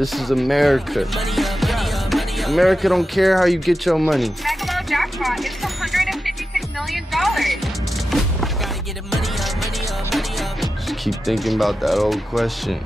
This is America. America don't care how you get your money. Mega jackpot is $156 million. Just keep thinking about that old question.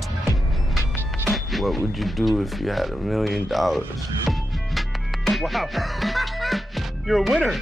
What would you do if you had a million dollars? Wow. You're a winner.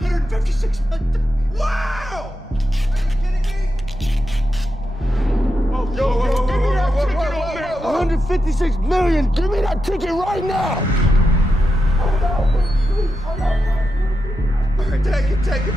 156 million. 156 million! Give me that ticket right now! Take it, take it.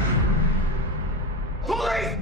Police!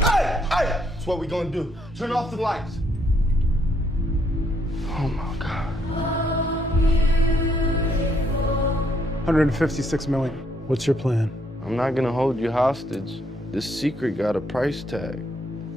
Hey, hey! That's what we're gonna do. Turn off the lights. Oh my God. 156 million. What's your plan? I'm not gonna hold you hostage. This secret got a price tag.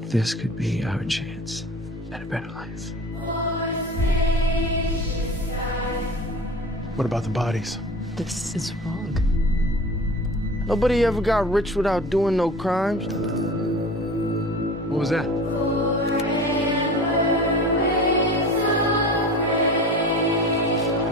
This could be our chance at a better life. What about the bodies? This is wrong. Nobody ever got rich without doing no crimes. What was that?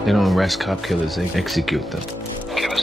They don't arrest cop killers, they execute them. Give us the ticket. We'll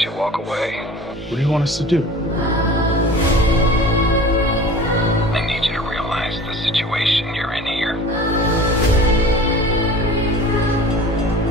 let you walk away. What do you want us to do? I need you to realize the situation you're in here.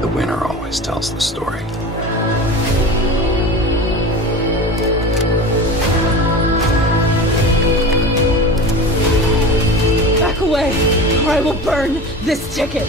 The winner always tells the story. Back away, or I will burn this ticket.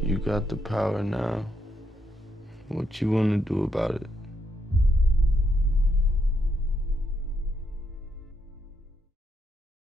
You got the power now. What you wanna do about it?